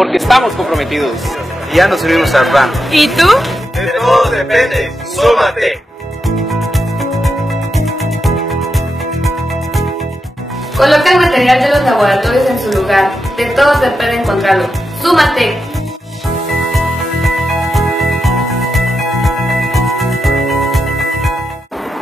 Porque estamos comprometidos. Y ya nos unimos al RAN. ¿Y tú? De todo depende. Súmate. Coloca el material de los laboratorios en su lugar. De todos depende encontrarlo. ¡Súmate!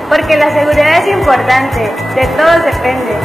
Porque la seguridad es importante. De todos depende.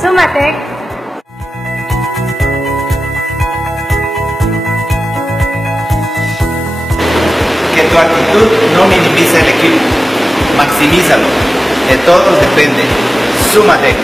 ¡Súmate! Tu actitud no minimice el equipo. Maximízalo. De todos depende. Súmate.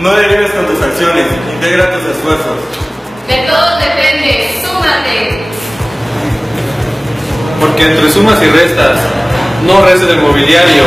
No derives con tus acciones. Integra tus esfuerzos. De todos depende. ¡Súmate! Porque entre sumas y restas, no reces del mobiliario,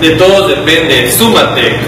de todos depende, súmate.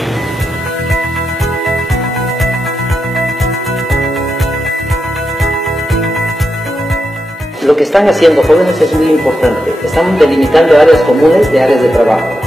Lo que están haciendo jóvenes es muy importante. Están delimitando áreas comunes de áreas de trabajo.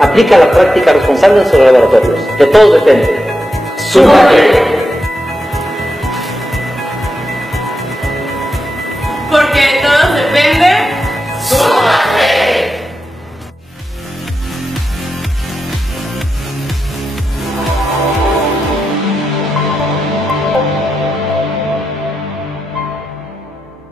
Aplica la práctica responsable en sus laboratorios. De todos depende. ¡Súmate! Porque